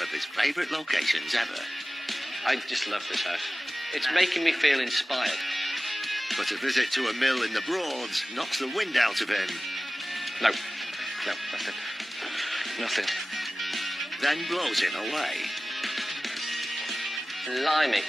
of his favourite locations ever. I just love this house. It's making me feel inspired. But a visit to a mill in the Broads knocks the wind out of him. No, no, nothing. Nothing. Then blows him away. Limey.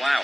Wow.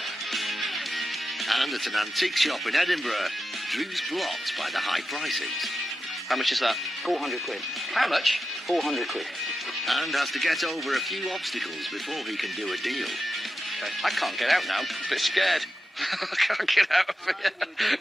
And at an antique shop in Edinburgh, Drew's blocked by the high prices. How much is that? 400 quid. How much? 400 quid. And has to get over a few obstacles before he can do a deal. Okay. I can't get out now. I'm a bit scared. I can't get out of here.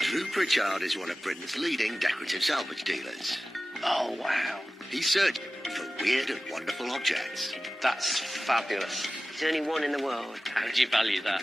Drew Pritchard is one of Britain's leading decorative salvage dealers. Oh, wow. He's searching for weird and wonderful objects. That's fabulous. There's only one in the world. How do you value that?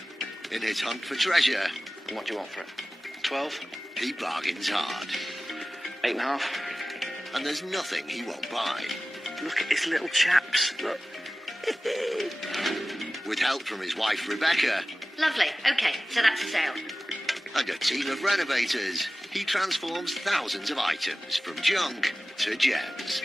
In his hunt for treasure, And what do you want for it? 12? he bargains hard. Eight and a half? And there's nothing he won't buy. Look at his little chaps. Look. With help from his wife Rebecca Lovely. Okay, so that's a sale. and a team of renovators, he transforms thousands of items from junk to gems.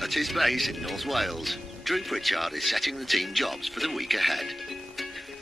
At his base in North Wales, Drew Pritchard is setting the team jobs for the week ahead.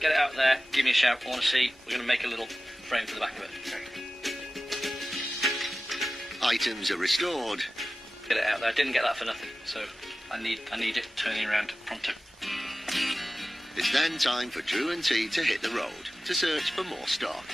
Get it out there. Give me a shout. I want to see. We're going to make a little frame for the back of it. Items are restored, Get it out there. I didn't get that for nothing. So I need I need it turning around pronto. It's then time for Drew and T to hit the road to search for more stock.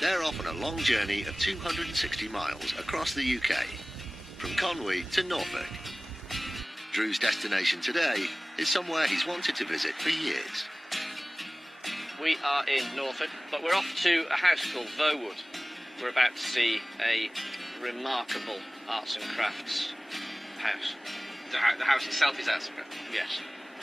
They're off on a long journey of 260 miles across the UK, from Conwy to Norfolk. Drew's destination today is somewhere he's wanted to visit for years. We are in Norfolk, but we're off to a house called Voewood. We're about to see a remarkable arts and crafts house. The, the house itself is out. Yes.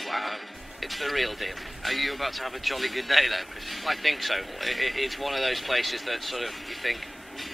Wow. Um, it's the real deal. Are you about to have a jolly good day there, Chris? I think so. I- I- it's one of those places that sort of you think,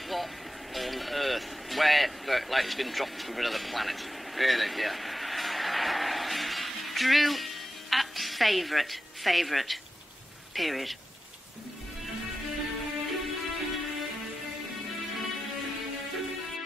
what on earth? Where, like it's been dropped from another planet. Really? Yeah. Drew, at favourite, favourite, period.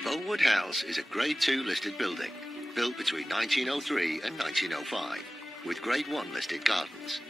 Voewood House is a Grade 2 listed building, built between 1903 and 1905, with Grade 1 listed gardens.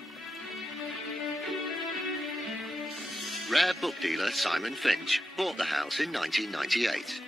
Rare book dealer Simon Finch bought the house in 1998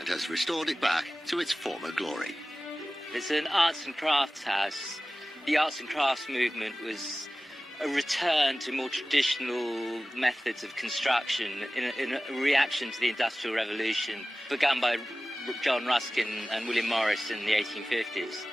and has restored it back to its former glory. It's an arts and crafts house. The arts and crafts movement was a return to more traditional methods of construction in a, in a reaction to the Industrial Revolution begun by John Ruskin and William Morris in the 1850s.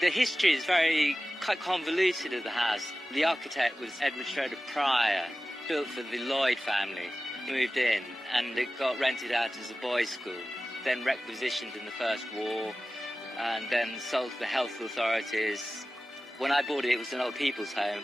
The history is very quite convoluted of the house. The architect was Edward Schroeder Prior, built for the Lloyd family. Moved in and it got rented out as a boys' school, then requisitioned in the First War, and then sold to the health authorities. When I bought it, it was an old people's home.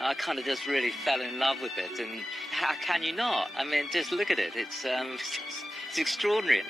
I kind of just really fell in love with it, and how can you not? I mean, just look at it. It's um, it's, it's extraordinary.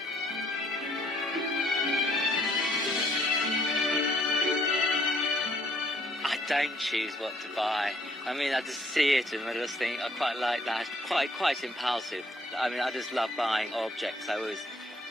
I don't choose what to buy. I mean, I just see it and I just think I quite like that. Quite, quite impulsive. I mean, I just love buying objects. I always,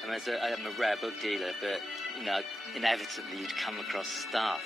I mean, a, I'm a rare book dealer, but you know, inevitably you'd come across stuff.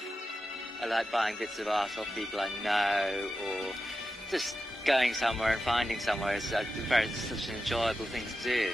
I like buying bits of art off people I know, or just going somewhere and finding somewhere is a very such an enjoyable thing to do.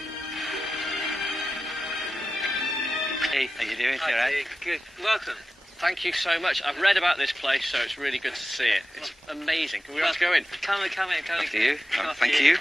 Hey, how you doing? Hi, You all right? Dee. Good. Welcome. Thank you so much. I've read about this place, so it's really good to see it. It's amazing. Can we all go in? Come in, come in, come in. After you. Come Oh, thank you.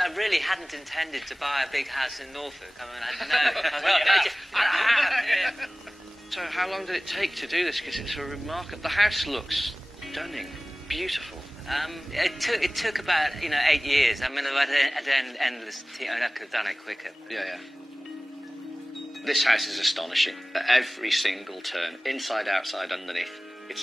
I really hadn't intended to buy a big house in Norfolk. I mean, I didn't know. Well, I, yeah. just, I have. yeah. So, how long did it take to do this? Because it's a remarkable. The house looks stunning, beautiful. Um, it took it took about you know eight years. I mean, I'd, I'd end, endless. Te- I could have done it quicker. Yeah, yeah. This house is astonishing. At every single turn, inside, outside, underneath, it's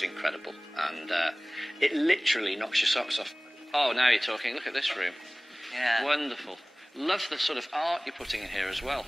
incredible, and uh, it literally knocks your socks off. Oh, now you're talking. Look at this room. Yeah. Wonderful. Love the sort of art you're putting in here as well.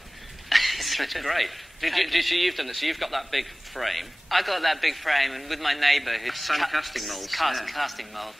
It's It's great. Did you, did you, you've done this. So you've got that big frame. I got that big frame, and with my neighbour who Sam ca- casting moulds, cast, yeah. casting mould,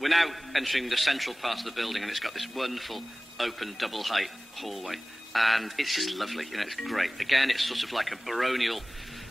We're now entering the central part of the building, and it's got this wonderful open double height hallway, and it's just lovely. You know, it's great. Again, it's sort of like a baronial,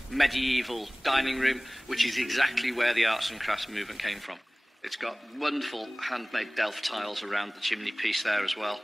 medieval dining room, which is exactly where the arts and crafts movement came from. It's got wonderful handmade Delft tiles around the chimney piece there as well.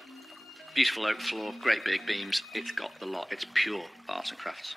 Beautiful oak floor, great big beams. It's got the lot. It's pure arts and crafts.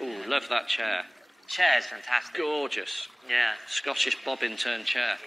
Ooh, love that chair. Chair's fantastic. Gorgeous. Yeah. Scottish bobbin turn chair.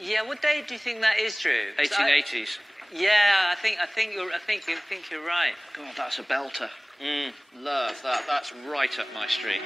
Yeah. What date do you think that is, Drew? 'Cause I- 1880s. yeah, I think I think you're I think I think you're right. God, that's a belter. Mm. Love that. That's right up my street.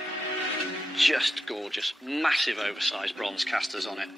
Just gorgeous. Massive oversized bronze casters on it.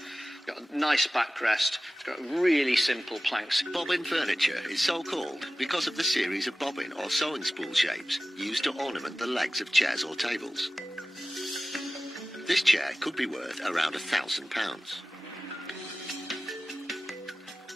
Got a nice backrest. It's got really simple planks. Bobbin furniture is so called because of the series of bobbin or sewing spool shapes used to ornament the legs of chairs or tables. This chair could be worth around a thousand pounds.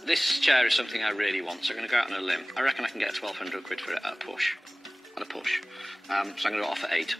This chair is something I really want, so I'm going to go out on a limb. I reckon I can get 1,200 quid for it at a push. At a push. Um, so I'm going to offer eight.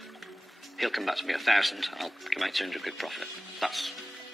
He'll come back to me a thousand, and I'll come out 200 quid profit. That's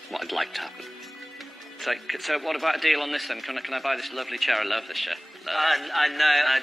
what I'd like to happen. So, so what about a deal on this then? Can I, can I buy this lovely chair? I love this chair. Love. I, I know. I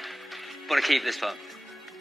want to keep this one.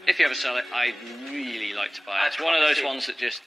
If you ever sell it, I'd really like to buy it. I It's one of those you- ones that just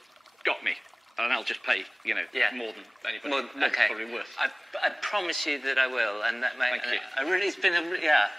got me. And I'll just pay, you know, Yeah. more than anybody. More than okay. probably worth. I, I promise you that I will, and that. Thank you. I really, it's been a yeah.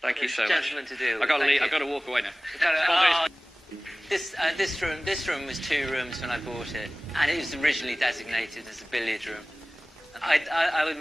Thank you so much. gentleman to do. I got to leave. I got to walk away now. Oh, this uh, this room this room was two rooms when I bought it, and it was originally designated as a billiard room. I, I, I was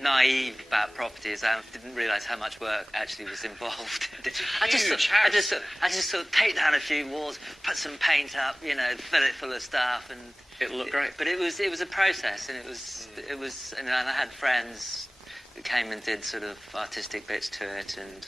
naive about properties. I didn't realise how much work actually was involved. I just thought, I just thought, I just thought take down a few walls, put some paint up, you know, fill it full of stuff, and It'll look great. But it was it was a process, and it was mm. it was, and I had friends who came and did sort of artistic bits to it, and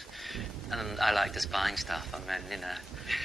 and I like just buying stuff. I mean, you know,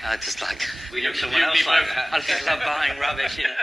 I just like We look someone else like. I just love buying rubbish, you know.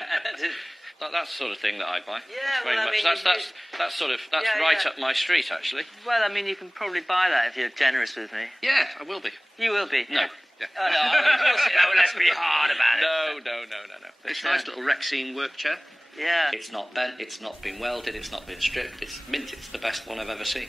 Just- That, that's the sort of thing that I'd buy. Yeah, very well, I much. mean, that's, that's, that's sort of that's Yeah, right yeah. up my street, actually. well, I mean, you can probably buy that if you're generous with me. Yeah, I will be. You will be. No. Yeah. Yeah. Oh, no, of course, you know, let's be hard about it. No, no, no, no, no. This Yeah. nice uh, little Rexine work chair. Yeah. It's not bent. It's not been welded. It's not been stripped. It's mint. It's the best one I've ever seen.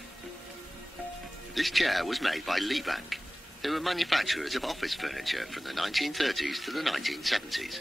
This chair was made by Leabank. They were manufacturers of office furniture from the 1930s to the 1970s.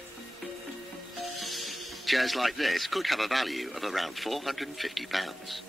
Chairs like this could have a value of around £450.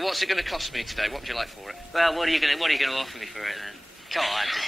What's it going to cost me today? What would you like for it? Well, what are you gonna what are you gonna offer me for it then? Come on, just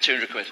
Two hundred quid.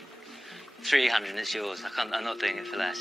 three hundred. It's yours. I can't. I'm not doing it for less.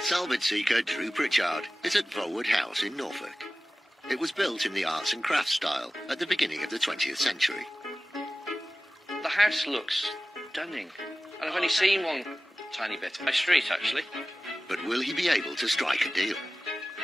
Salvage seeker Drew Pritchard is at Voewood House in Norfolk. It was built in the arts and crafts style at the beginning of the 20th century. The house looks stunning, and I've only seen one tiny bit. My street, actually. But will he be able to strike a deal?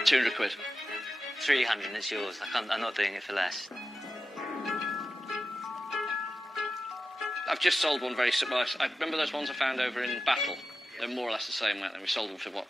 Two hundred quid. Three hundred. It's yours. I can't. I'm not doing it for less. I've just sold one very similar. I remember those ones I found over in Battle. They're more or less the same, weren't they? We sold them for what?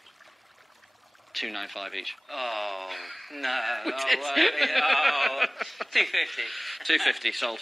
Two nine five each. Oh no. Oh, well, yeah, oh. Two fifty. Two fifty sold.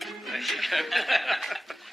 There you go.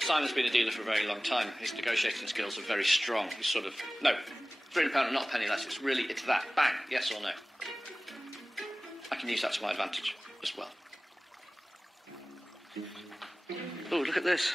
Simon's been a dealer for a very long time. His negotiating skills are very strong. He's sort of no, three hundred pound, not a penny less. It's really it's that bang, yes or no. I can use that to my advantage as well. Oh, look at this.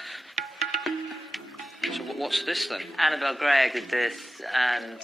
So what's this then? Annabelle Gregg did this, and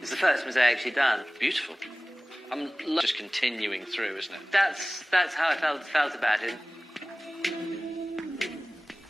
it's the first mosaic she done. Beautiful. I'm just continuing through, isn't it? That's that's how I felt felt about it.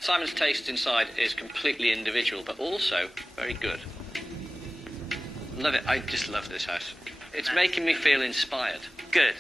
Simon's taste inside is completely individual, but also very good. Love it. I just love this house. It's making me feel inspired. Good.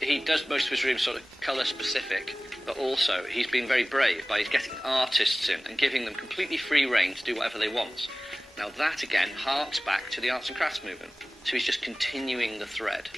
He does most of his rooms sort of colour specific, but also he's been very brave by getting artists in and giving them completely free reign to do whatever they want. Now that again harks back to the arts and crafts movement. So he's just continuing the thread.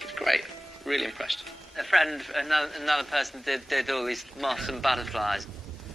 It's great. Really impressed. A friend, another, another person did did all these moths and butterflies.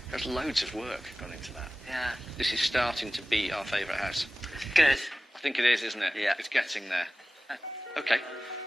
There's loads of work gone into that. Yeah. This is starting to be our favourite house. Good. I think it is, isn't it? Yeah. It's getting there. Uh. Okay.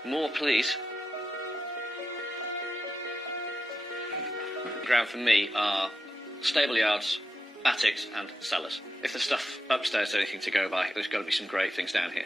More, please. Ground for me are stable yards, attics, and cellars. If the stuff upstairs is anything to go by, there's got to be some great things down here.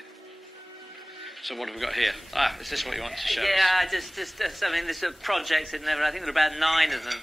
So what have we got here? Ah, is this what you want to show us? Yeah, just, just, just I mean, there's a project in there. I think there are about nine of them.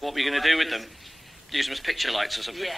What were you going to do with them? Use them as picture lights or something? Yeah.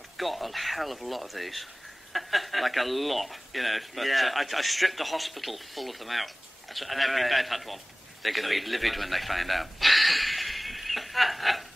I've got a hell of a lot of these. like a lot, you know. But Yeah. uh, I, I stripped a hospital full of them out. And, so, and every Right. bed had one. They're going to be livid when they find out.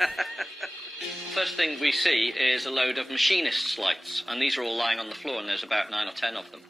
First thing we see is a load of machinists' lights, and these are all lying on the floor, and there's about nine or ten of them.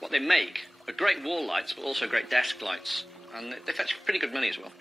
What they make are great wall lights, but also great desk lights, and they- they fetch pretty good money as well.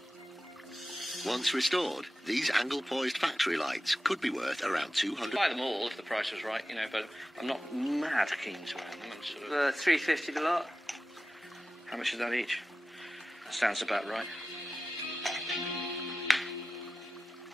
Once restored, these angle-poised factory lights could be worth around 200 Buy them all if the price was right, you know, but I'm not mad keen to own them. I'm sort of, Uh, 350 the lot. how much is that each? That sounds about right.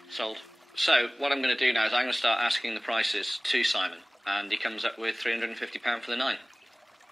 Sold. So what I'm going to do now is I'm going to start asking the prices to Simon, and he comes up with £350 for the nine.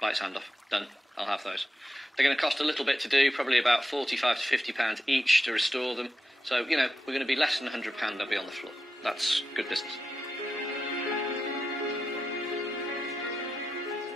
Bites hand off. Done. I'll have those. They're going to cost a little bit to do, probably about 45 to 50 pounds each to restore them. So you know we're going to be less than 100 pound. They'll be on the floor. That's good business.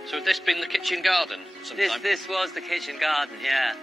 So has this been the kitchen garden? This, Sometime? this was the kitchen garden, yeah.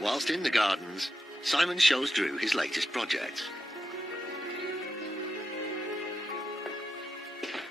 Whilst in the gardens, Simon shows Drew his latest project.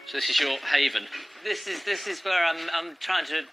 So this is your haven. This is this is where I'm I'm trying to.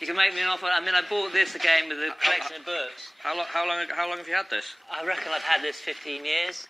You can make me an offer. I mean, I bought this again with a collection of books. How long? How long? How long have you had this? I reckon I've had this 15 years.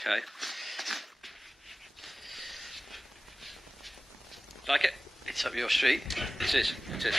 Okay. Like it? It's up your street. It is. It is.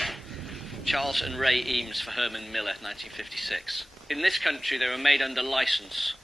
Charles and Ray Eames for Herman Miller, 1956. In this country, they were made under license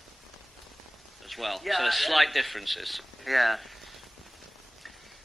as well. Yeah, so there's yeah. slight differences. Yeah.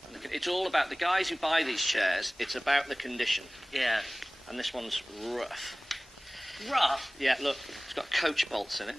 And It's all about the guys who buy these chairs. It's about the condition. Yeah. And this one's rough. Rough. Yeah, look, it's got coach bolts in it.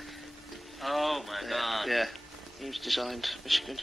Oh my god. Yeah. Eames designed, Michigan.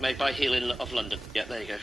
Made by Healing of London. Yeah, there you go.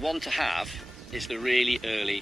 One to have is the really early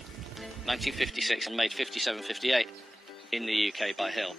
1956 and made 57 58 in the UK by Hille.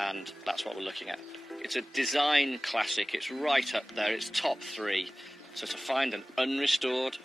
And that's what we're looking at. It's a design classic, it's right up there, it's top three. So to find an unrestored,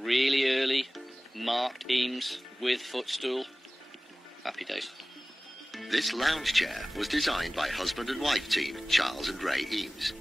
really early, marked Eames with footstool, happy days. This lounge chair was designed by husband and wife team Charles and Ray Eames.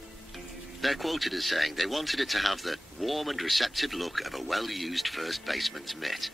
They're quoted as saying they wanted it to have the warm and receptive look of a well-used first baseman's mitt.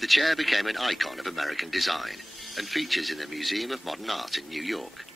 The chair became an icon of American design and features in the Museum of Modern Art in New York.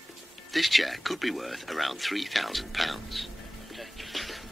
This chair could be worth around £3,000.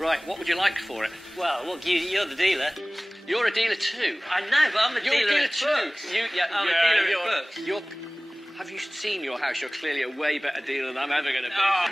Right, what would you like for it? Well, look, you, you're the dealer. You're a dealer too. I know, but I'm a You're dealer, a dealer at too. books. You, yeah, I'm yeah, a dealer you're, at books. You're, have you seen your house? You're clearly a way better dealer than I'm ever going to be. Oh.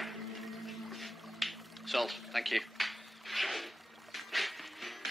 Sold. Thank you.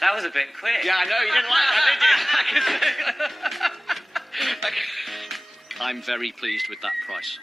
That was a bit quick. Yeah, I know. You didn't like that, did you? I'm very pleased with that price.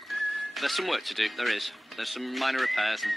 There's some work to do, there is. There's some minor repairs and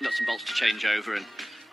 nuts and bolts to change over and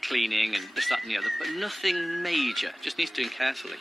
cleaning and this, that, and the other, but nothing major. Just needs doing carefully.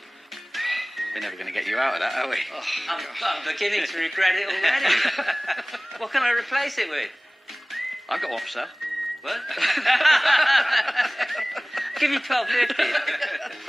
We're never going to get you out of that, are we? Oh, I'm, I'm, beginning to regret it already. what can I replace it with? I've got one sir. What? Give me 12.50.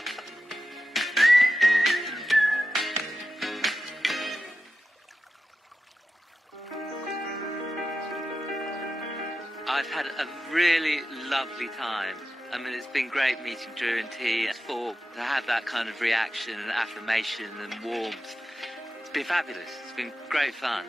I've had a really lovely time. I mean, it's been great meeting Drew and T. For to have that kind of reaction and affirmation and warmth, it's been fabulous. It's been great fun.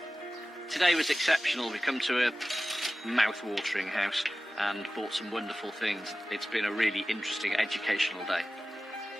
Today was exceptional. We've come to a mouth-watering house and bought some wonderful things. It's been a really interesting educational day.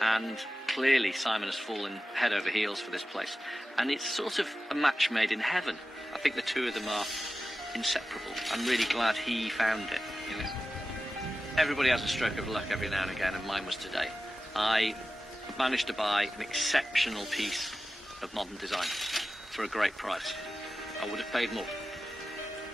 And clearly Simon has fallen head over heels for this place. And it's sort of a match made in heaven. I think the two of them are inseparable. I'm really glad he found it, you know. Everybody has a stroke of luck every now and again, and mine was today. I managed to buy an exceptional piece of modern design for a great price. I would have paid more.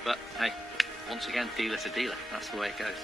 But hey, once again, dealer to dealer. That's the way it goes.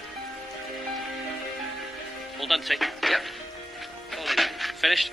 All done, T. Yep. All in. Finished.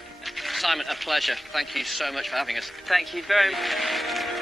Simon, a pleasure. Thank you so much for having us. Thank you very much.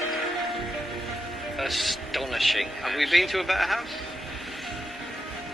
Astonishing. Have we been to a better house?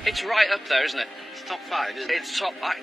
It's right up there, isn't it? It's top five, isn't it? It's top. I,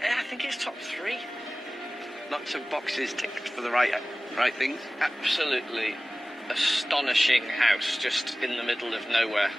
I think it's top three. Lots of boxes ticked for the right, right things. Absolutely astonishing house, just in the middle of nowhere.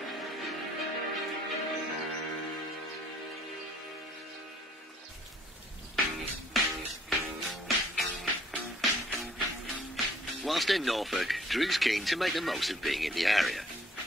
Whilst in Norfolk, Drew's keen to make the most of being in the area.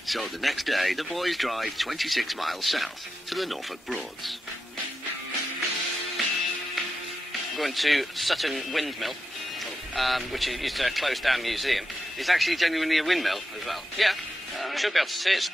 So the next day, the boys drive 26 miles south to the Norfolk Broads. I'm Going to Sutton Windmill, um, which is, is a closed down museum. It's actually genuinely a windmill as well. Yeah, you should be able to see it.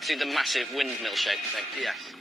See the massive windmill shaped thing. Yes.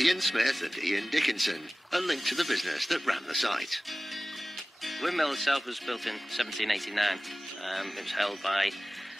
Ian Smith and Ian Dickinson are linked to the business that ran the site. The windmill itself was built in 1789. Um, it was held by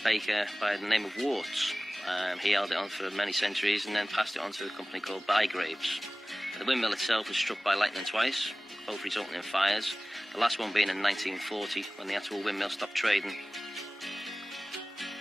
baker by the name of Warts. Um, he held it on for many centuries and then passed it on to a company called Bygraves. The windmill itself was struck by lightning twice, both resulting in fires. The last one being in 1940 when the actual windmill stopped trading.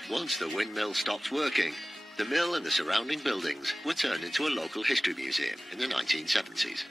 Once the windmill stopped working, the mill and the surrounding buildings were turned into a local history museum in the 1970s.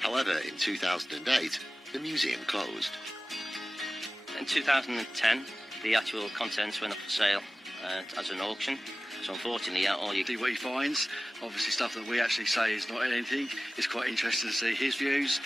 However, in 2008, the museum closed. In 2010, the actual contents went up for sale uh, as an auction. So unfortunately, yeah, all you see what he finds. Obviously, stuff that we actually say is not anything. It's quite interesting to see his views.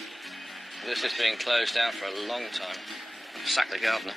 This has been closed down for a long time. Sack the gardener.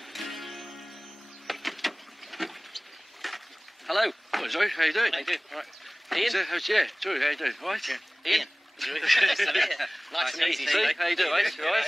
Hello. Oh, sorry, how you doing? How you doing? All right. Ian? So, how's, yeah, Drew, how you doing? All right? Ian. nice to meet you. See, how you doing, mate? You all right?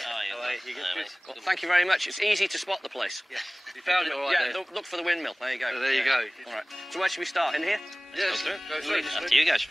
Well, thank you very much. It's easy to spot the place. Yes. You found it all right yeah, look, look for the windmill. There you go. Oh, there you Yeah. go. All right. So where should we start? In here? Yes, Go go through. through. After you guys.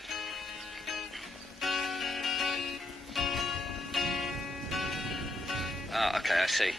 Ah, okay, I see.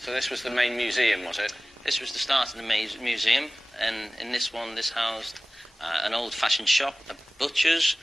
So this was the main museum, was it? This was the start of the museum, and in this one, this housed uh, an old-fashioned shop, a butcher's.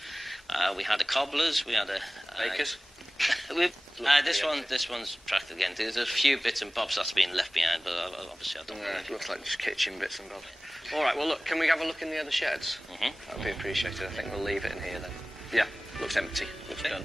Uh, we had a cobbler's. We had a Bakers? we, uh, this one, this one's practical again. There's a few bits and bobs that's been left behind, but uh, obviously I don't Yeah, know. it looks like just kitchen bits and bobs. All right, well, look, can we have a look in the other sheds? Mhm. That would be appreciated. I think we'll leave it in here then. Yeah, looks empty. Looks done.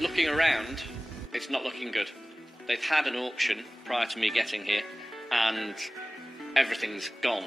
looking around, it's not looking good. They've had an auction prior to me getting here, and everything's gone.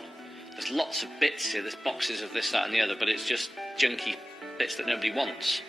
There's lots of bits here. There's boxes of this, that, and the other, but it's just junky bits that nobody wants.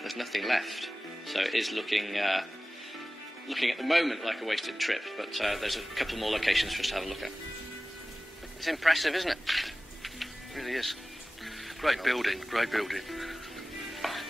There's nothing left. So it is looking, uh, looking at the moment like a wasted trip. But uh, there's a couple more locations for us to have a look at. It's impressive, isn't it? really is. Great building, great building.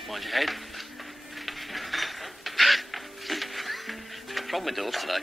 Mind your head. Problem with doors today.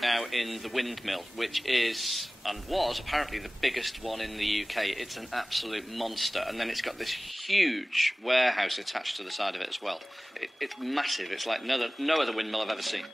Now in the windmill, which is and was apparently the biggest one in the UK. It's an absolute monster, and then it's got this huge warehouse attached to the side of it as well. It, it's massive. It's like no other, no other windmill I've ever seen.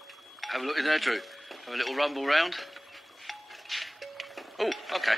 Have a look in there, Drew. Have a little rumble round. Oh, okay.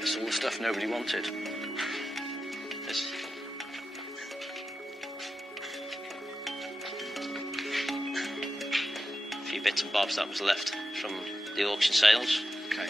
It's all the stuff nobody wanted. Few bits and bobs that was left from the auction sales. Okay.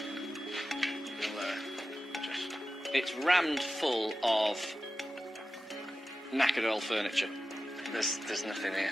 We'll, uh, just... It's rammed full of knackered old furniture. There's, there's nothing here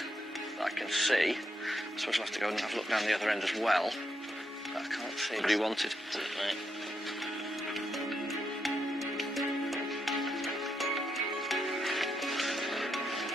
that I can see. I suppose I'll have to go and have a look down the other end as well. But I can't see. Nobody wanted. Right.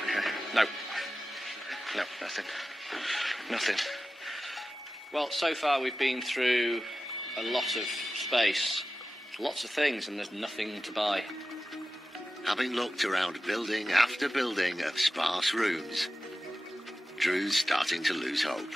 Okay. No. No, nothing. Nothing. Well, so far we've been through a lot of space, lots of things, and there's nothing to buy. Having looked around building after building of sparse rooms, Drew's starting to lose hope.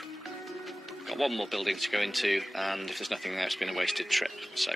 Got one more building to go into, and if there's nothing there, it's been a wasted trip. So,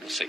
we'll see.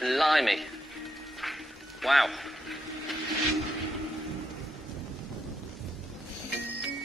Blimey. Wow.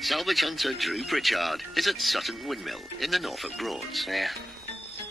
Salvage hunter Drew Pritchard is at Sutton Windmill in the Norfolk Broads. Yeah.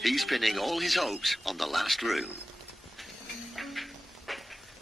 He's pinning all his hopes on the last room.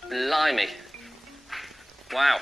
Blimey. Wow.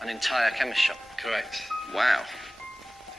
An entire chemist shop. Correct. Wow.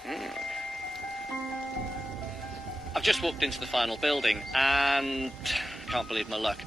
Hmm. I've just walked into the final building and can't believe my luck.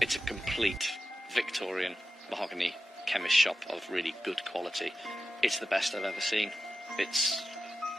It's a complete Victorian mahogany chemist shop of really good quality. It's the best I've ever seen. It's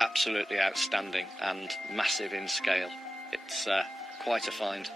absolutely outstanding and massive in scale. It's uh, quite a find.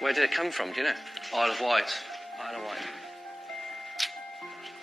Where did it come from, do you know? Isle of Wight. Isle of Wight.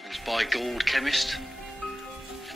It's by Gould Chemist.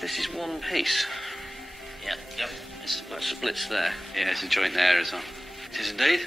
This is one piece. Yeah, yep. It's, splits there. Yeah, it's a joint there as well. It is indeed.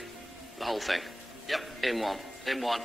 The whole thing. Yep. In one. In one.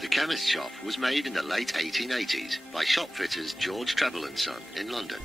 The chemist shop was made in the late 1880s by shopfitters George Treble and Son in London.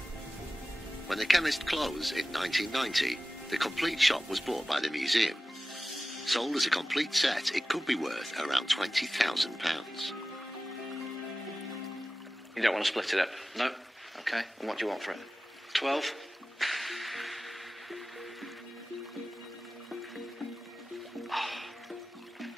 When the chemist closed in 1990, the complete shop was bought by the museum. Sold as a complete set, it could be worth around £20,000. You don't want to split it up? No. Okay. And what do you want for it? 12.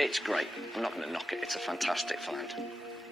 It's great. I'm not going to knock it. It's a fantastic find.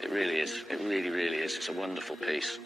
It really is. It really, really is. It's a wonderful piece.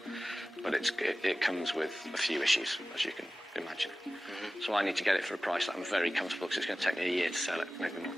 But it's, it, it comes with a few issues, as you can imagine. Mm-hmm. So I need to get it for a price that I'm very comfortable because it's going to take me a year to sell it, maybe more.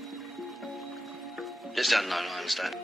It's no, I understand.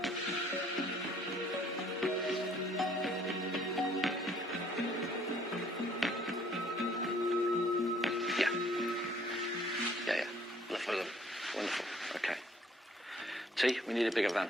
We need a bigger van.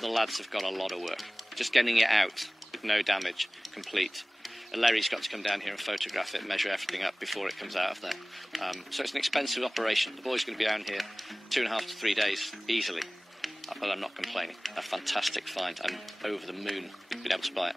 The lads have got a lot of work. Just getting it out with no damage, complete. And Larry's got to come down here and photograph it, measure everything up before it comes out of there. Um, so it's an expensive operation. The boy's going to be down here two and a half to three days easily. Uh, But I'm not complaining. A fantastic find. I'm over the moon being able to buy it.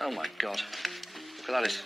Oh my god. Look at that. It's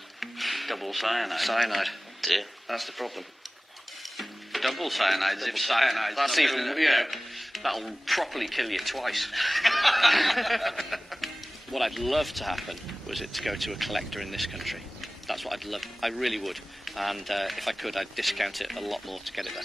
Double cyanide. cyanide. Dear. That's the problem. Double cyanide, as if cyanide. That's even, you know, that'll properly kill you twice. what I'd love to happen was it to go to a collector in this country. That's what I'd love. I really would. And uh, if I could, I'd discount it a lot more to get it there.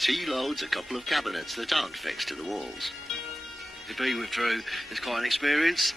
T loads a couple of cabinets that aren't fixed to the walls. To be with Drew is quite an experience.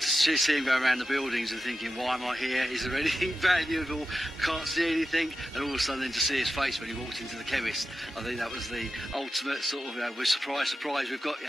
To see see him go around the buildings and thinking, why am I here? Is there anything valuable? Can't see anything. And all of a sudden to see his face when he walked into the chemist. I think that was the ultimate sort of, you know, we're surprised, surprise, we've got you.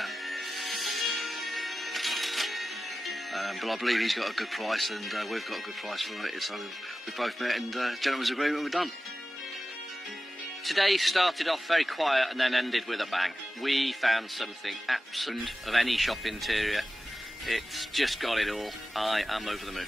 Um, but I believe he's got a good price and uh, we've got a good price for it. So we both met and uh, gentleman's agreement, we're done. Today started off very quiet and then ended with a bang. We found something absent of any shop interior. It's just got it all. I am over the moon.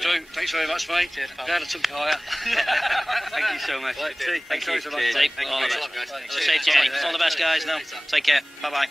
Drew, thanks very much, mate. Glad I took you higher. Thank you so much. Right, T, thanks very so much. Cheers. mate. All the Thank best. you. As I say, Jenny, all the best, guys. Now, take care. Bye bye.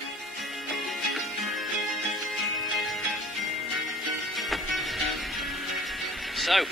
So,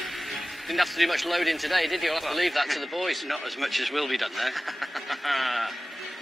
didn't have to do much loading today, did you? I'll have to leave that to the boys. Not as much as will be done there.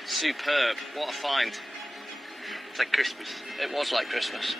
Superb. What a find. It's like Christmas. It was like Christmas.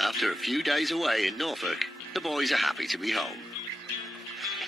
After a few days away in Norfolk, the boys are happy to be home.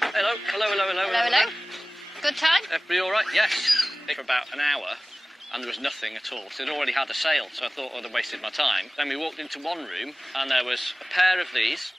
Hello, hello, hello, hello. Hello, hello. Good time? Everybody all right? Yes. For about an hour, and there was nothing at all. So they'd already had a sale, so I thought oh, I'd have wasted my time. Then we walked into one room, and there was a pair of these,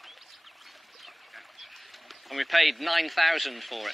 and we paid 9000 for it.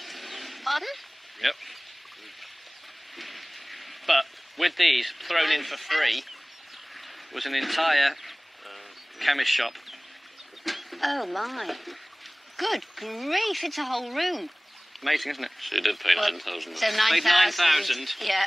Pardon? Yep. But with these thrown in for free was an entire chemist shop. Oh, my. Good grief, it's a whole room. Amazing, isn't it? So you did pay Well, 9,000. So 9,000. Paid 9,000. Yeah.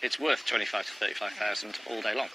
It's worth 25 to 35,000 all day long.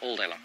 All day long.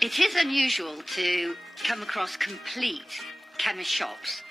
It is unusual to come across complete chemist shops.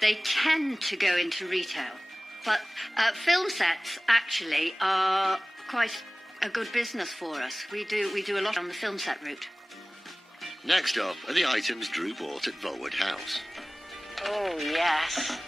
They tend to go into retail, but uh, film sets actually are quite a good business for us. We do we do a lot on the film set route. Next up are the items Drew bought at Voewood House. Oh yes,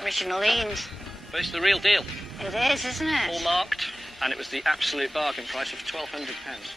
original Eames. But it's the real deal. It is, isn't it? All marked, and it was the absolute bargain price of twelve hundred pounds.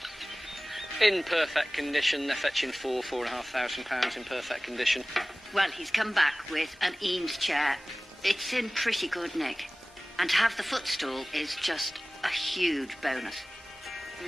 In perfect condition, they're fetching four, four and a half thousand pounds in perfect condition. Well, he's come back with an Eames chair. It's in pretty good nick, and to have the footstool is just a huge bonus.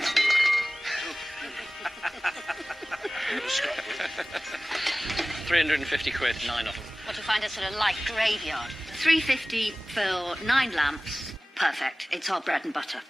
Three hundred and fifty quid, nine of them. What to find a sort of light graveyard? Three fifty for nine lamps. Perfect. It's our bread and butter.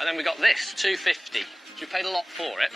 And then we got this, two fifty. We paid a lot for it.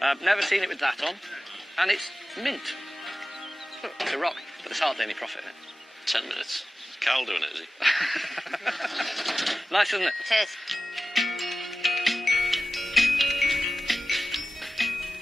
Uh, never seen it with that on, and it's mint. It's a rock, but there's hardly any profit in it. Ten minutes. Carl doing it, is he? Nice, isn't it? It is.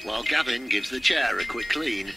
While Gavin gives the chair a quick clean,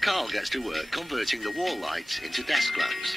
Carl gets to work converting the wall lights into desk lamps.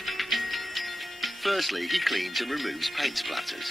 Firstly, he cleans and removes paint splatters.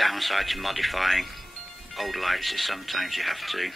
Downside to modifying old lights is sometimes you have to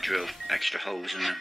drill extra holes in them.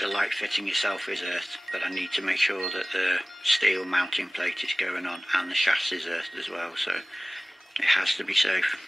The light fitting itself is earthed, but I need to make sure that the steel mounting plate is going on and the chassis is earthed as well, so it has to be safe.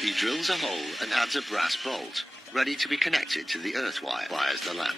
He drills a hole and adds a brass bolt, ready to be connected to the earth wire wires the lamp.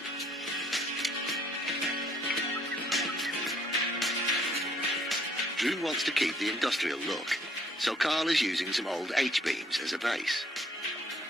Drew wants to keep the industrial look, so Carl is using some old H-beams as a base.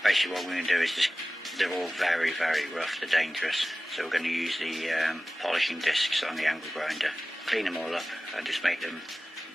Basically what we're going to do is just, they're all very, very rough, they're dangerous, so we're going to use the um, polishing discs on the angle grinder, clean them all up and just make them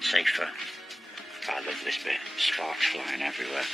safer. I love this bit, sparks flying everywhere.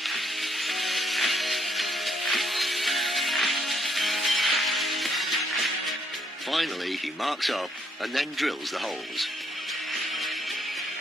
Finally, he marks up and then drills the holes.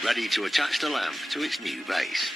Ready to attach the lamp to its new base.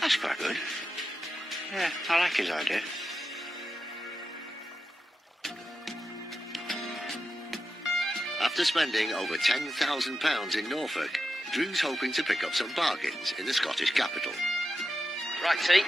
That's quite good. Yeah, I like his idea. After spending over £10,000 in Norfolk, Drew's hoping to pick up some bargains in the Scottish capital. Right, T.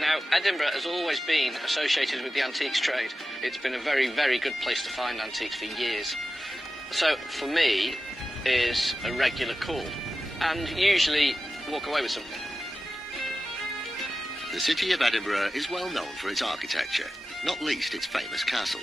Now, Edinburgh has always been associated with the antiques trade. It's been a very, very good place to find antiques for years. So, for me, is a regular call, and usually walk away with something. The city of Edinburgh is well known for its architecture, not least its famous castle.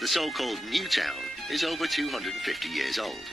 The so-called New Town is over 250 years old.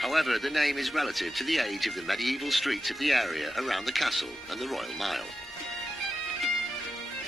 However, the name is relative to the age of the medieval streets of the area around the castle and the Royal Mile.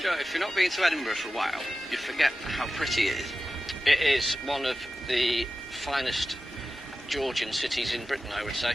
Joe, if you're not been to Edinburgh for a while, you forget how pretty it is. It is one of the finest Georgian cities in Britain, I would say.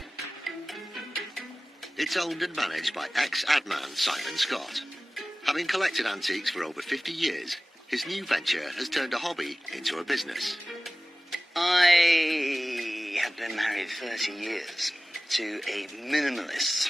It's owned and managed by ex-adman Simon Scott. Having collected antiques for over 50 years, his new venture has turned a hobby into a business. I have been married 30 years to a minimalist,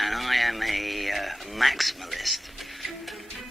and I am a uh, maximalist.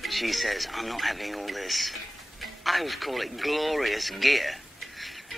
She says, I'm not having all this, I would call it glorious gear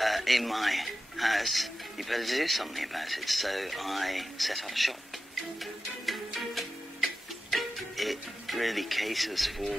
uh, in my house. You better do something about it. So I set up a shop. It really caters for,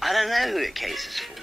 I don't know who it caters for.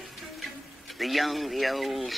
The young, the old.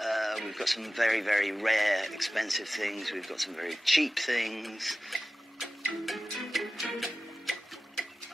Uh, we've got some very, very rare, expensive things. We've got some very cheap things.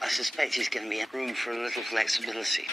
I suspect he's going to be room for a little flexibility.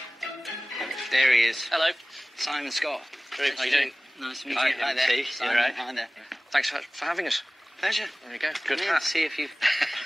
There he is. Hello. Simon Scott. Drew, how you doing? Nice to meet Hi, you. Hi there. T. Simon, all right? Hi there. Thanks for, for having us. Pleasure. There you go. Good hat. See if you.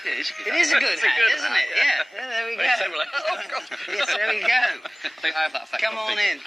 it is It is a good It's a hat, good isn't hat, it? Yeah. yeah. There we go. similar. Oh, God. yes, there we go. I think I have that effect Come on on in.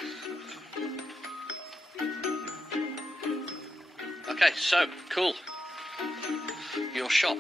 Okay, so, cool. Your shop.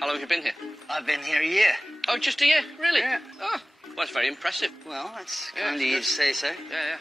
How long have you been here? I've been here a year. Oh, just a year? Really? Yeah. Oh, well, that's very impressive. Well, that's Yeah, kind of you to say so. Yeah,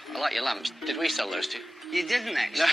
yeah. I like your lamps. Did we sell those to you? You didn't actually.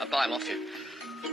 I buy them off you.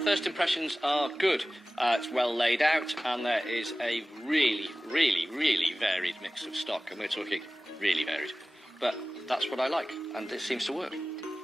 First impressions are good. Uh, it's well laid out, and there is a really, really, really varied mix of stock, and we're talking really varied. but that's what I like, and it seems to work.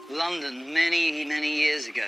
London, many, many years ago.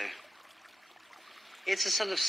It's a sort of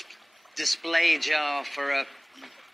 display jar for a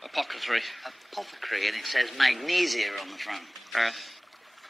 Apothecary. apothecary, and it says magnesia on the front. Uh,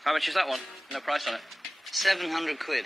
how much is that one? No price on it. 700 quid.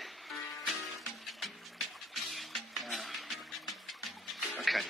Okay.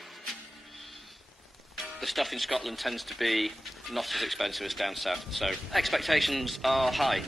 The stuff in Scotland tends to be not as expensive as down south, so expectations are high.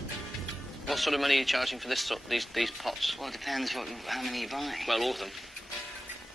What sort of money are you charging for this sort, these these pots? Well, it depends what, how many you buy. Well, all of them.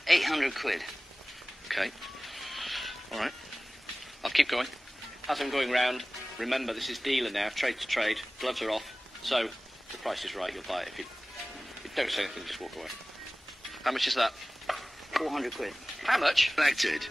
800 quid. Okay. All right. I'll keep going. As I'm going round, remember this is dealer now, trade to trade. Gloves are off, so if the price is right, you'll buy it. If you, if you don't say anything, just walk away. How much is that? 400 quid. How much? Collected.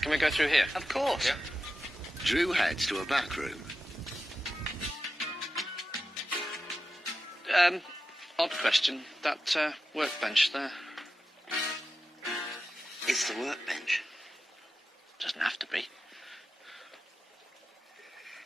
Can we go through here? Of course. Yeah. Drew heads to a back room. Um, odd question. That uh, workbench there It's the workbench. Doesn't have to be.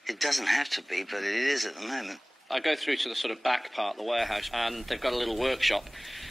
It doesn't have to be, but it is at the moment. I go through to the sort of back part, the warehouse, and they've got a little workshop,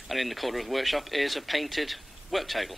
and in the corner of the workshop is a painted work table.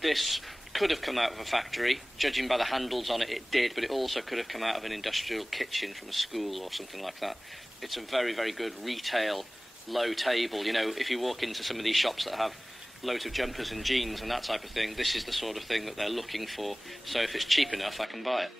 This could have come out of a factory. Judging by the handles on it, it did, but it also could have come out of an industrial kitchen from a school or something like that. It's a very, very good retail low table. You know, if you walk into some of these shops that have loads of jumpers and jeans and that type of thing, this is the sort of thing that they're looking for. So if it's cheap enough, I can buy it.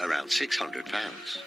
Around £600.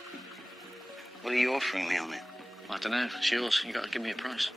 What are you offering me on it? I don't know. It's yours. you got to give me a price.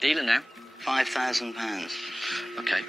Dealer now. £5,000. pounds. Okay.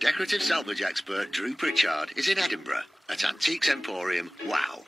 Decorative salvage expert Drew Pritchard is in Edinburgh at Antiques Emporium Wow.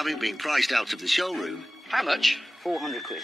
Having been priced out of the showroom, How much? 400 quid.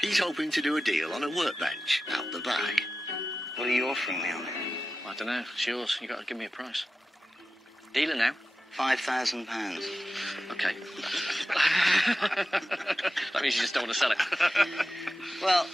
he's hoping to do a deal on a workbench out the back. What are you offering me on it? I don't know. It's yours. You've got to give me a price. Dealer now. £5,000. pounds. Okay. that means you just don't want to sell it. Well,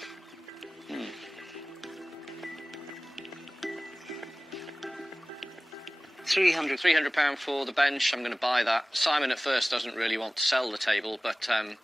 Three hundred. Three hundred pound for the bench. I'm going to buy that. Simon at first doesn't really want to sell the table, but um,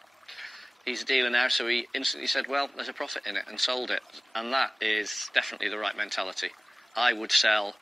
he's a dealer now, so he instantly said, "Well, there's a profit in it," and sold it. And that is definitely the right mentality. I would sell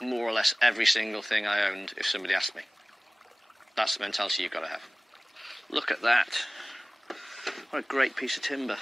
more or less every single thing I owned if somebody asked me. That's the mentality you've got to have. Look at that. What a great piece of timber.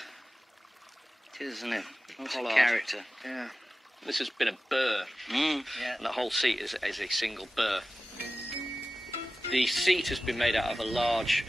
It is, isn't it? What's a character? Yeah. This has been a burr. Mm. Yeah. And the whole seat is, is a single burr. The seat has been made out of a large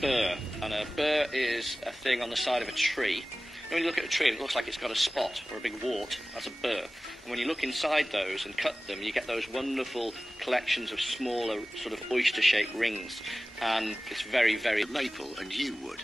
burr, and a burr is a thing on the side of a tree. When you look at a tree, it looks like it's got a spot or a big wart. That's a burr. And when you look inside those and cut them, you get those wonderful collections of smaller, sort of oyster-shaped rings. And it's very, very Maple and yew wood.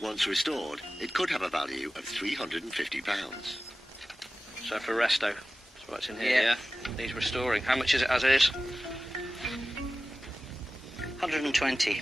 Once restored, it could have a value of £350. So for resto, that's what's in here. Yeah. Yeah. Needs restoring. How much is it as is? 120.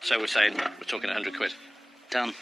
So we're saying we're talking 100 quid. Done.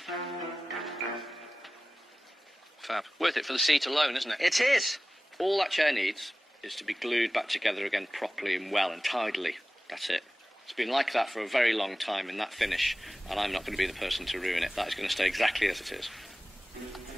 Fab. Worth it for the seat alone, isn't it? It is. All that chair needs is to be glued back together again properly and well and tidily. That's it. It's been like that for a very long time in that finish, and I'm not going to be the person to ruin it. That is going to stay exactly as it is.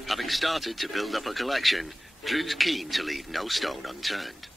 Having started to build up a collection, Drew's keen to leave no stone unturned.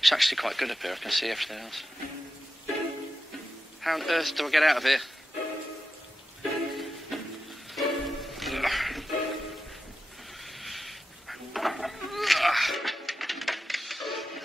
It's actually quite good up here. I can see everything else. How on earth do I get out of here?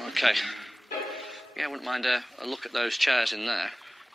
Okay. Yeah, I wouldn't mind a, a look at those chairs in there.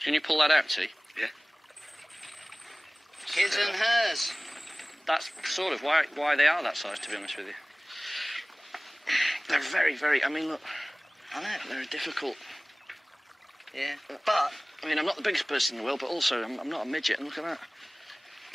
Can you pull that out, T? Yeah. His and hers. That's sort of why why they are that size, to be honest with you. They're very, very. I mean, look, I know. they're difficult. Yeah. But I mean, I'm not the biggest person in the world, but also I'm, I'm not a midget. And look at that.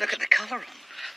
look at the colour on.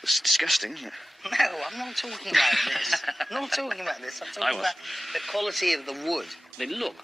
It's disgusting, isn't it? No, I'm not talking about this. I'm not talking about this. I'm talking about the quality of the wood. They look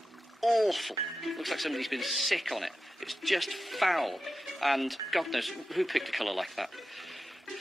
awful. Looks like somebody's been sick on it. It's just foul. And God knows who picked a colour like that.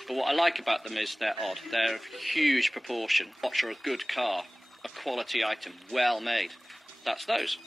But what I like about them is they're odd. They're of huge proportion. Watch are a good car, a quality item, well made. That's those.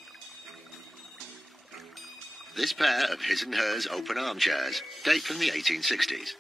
This pair of his and hers open armchairs date from the 1860s.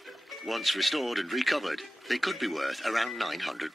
Once restored and recovered, they could be worth around £900.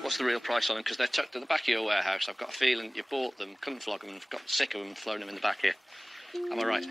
What's the real price on them? Because they're tucked at the back of your warehouse. I've got a feeling you bought them, couldn't flog them, and got sick of them, and thrown them in the back here. Am I right?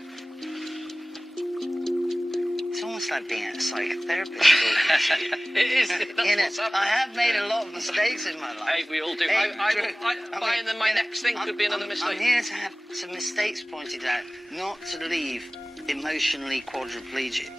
It's almost like being a psychotherapist. talking to you. it is. That's You know, what's happening. I have made a lot of mistakes in my life. Hey, we all do. Hey, I, I, Drew, I, I buying mean, them my you know, next thing I'm- could be another I'm, mistake. I'm here to have some mistakes pointed out, not to leave emotionally quadriplegic.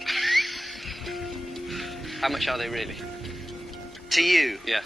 How much are they really? To you, Yeah.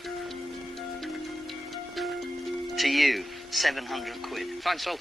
To you, 700 quid. Fine, sold.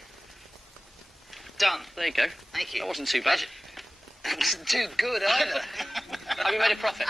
Done. There you go. Thank you. That wasn't too bad. It wasn't too good either. Have you made a profit?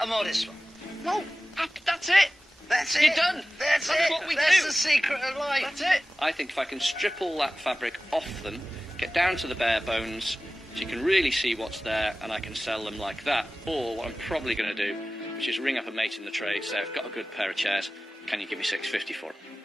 a modest one. No, ah, that's it. That's it. You're done. That's, That's it. what we That's do. the secret of life. That's it. I think if I can strip all that fabric off them, get down to the bare bones, so you can really see what's there, and I can sell them like that. Or what I'm probably going to do, which is ring up a mate in the trade, say I've got a good pair of chairs, can you give me six fifty for them?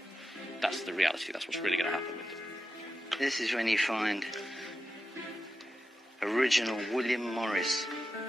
That's the reality. That's what's really going to happen with them. This is when you find original William Morris.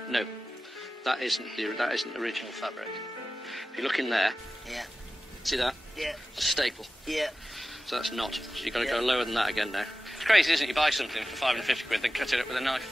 No, that isn't the that isn't original fabric. If you look in there, Yeah. see that? Yeah. It's a staple. Yeah. So that's not. So you've got to Yeah. go lower than that again now. It's crazy, isn't it? You buy something for 550 quid, then cut it up with a knife.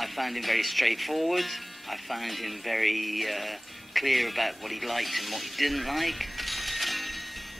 I found him very straightforward. I found him very uh, clear about what he liked and what he didn't like.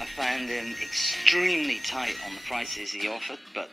I found him extremely tight on the prices he offered, but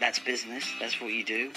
that's business. That's what you do.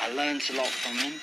I learned a lot from him,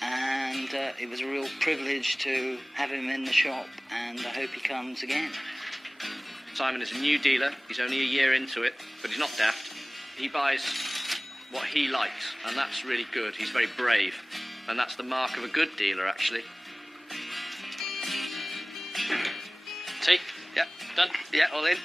and uh, it was a real privilege to have him in the shop, and I hope he comes again. Simon is a new dealer. He's only a year into it, but he's not daft. He buys what he likes, and that's really good. He's very brave, and that's the mark of a good dealer, actually. Tea? Yeah, done? Yeah, all in.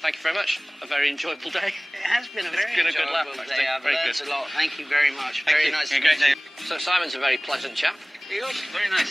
Thank you very much. A very enjoyable day. It has been a It's very been a good laugh, enjoyable day. I've Very learned good. a lot. Thank you very much. Thank very you. nice to great meet you. day. So Simon's a very pleasant chap. He was very nice.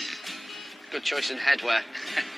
Good choice in headwear.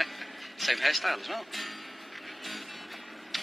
Same hairstyle as well.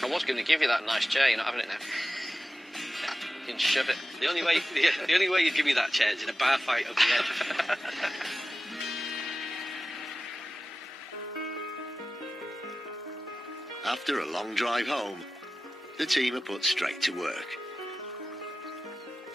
I was going to give you that nice chair. You're not having it now. Can shove it. The only way, the, the only way you'd give me that chair is in a bar fight over the edge. After a long drive home, the team are put straight to work.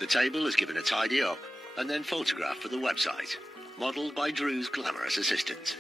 The table is given a tidy up and then photographed for the website, modelled by Drew's glamorous assistant,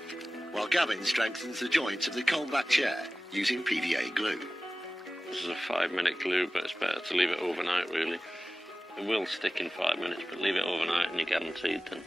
while Gavin strengthens the joints of the comb-back chair using PVA glue. This is a five minute glue, but it's better to leave it overnight, really. It will stick in five minutes, but leave it overnight and you're guaranteed then.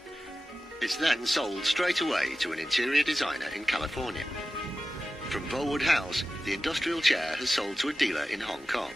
It's then sold straight away to an interior designer in California. From Voewood House, the industrial chair has sold to a dealer in Hong Kong.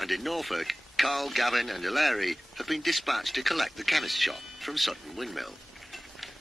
And in Norfolk, Carl, Gavin and Hilary have been dispatched to collect the chemist shop from Sutton Windmill.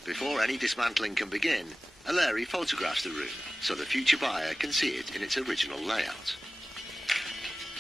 Before any dismantling can begin, Hilary photographs the room so the future buyer can see it in its original layout.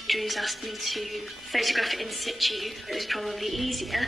Drew's asked me to photograph it in situ. It was probably easier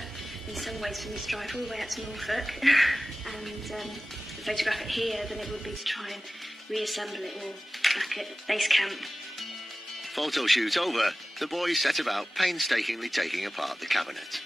in some ways for me to drive all the way out to Norfolk and um, photograph it here than it would be to try and reassemble it all back at base camp. Photo shoot over, the boys set about painstakingly taking apart the cabinet.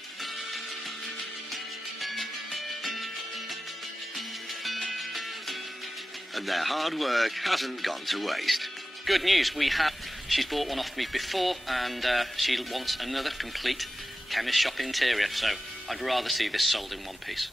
And their hard work hasn't gone to waste. Good news, we have. She's bought one off me before, and uh, she wants another complete chemist shop interior. So I'd rather see this sold in one piece.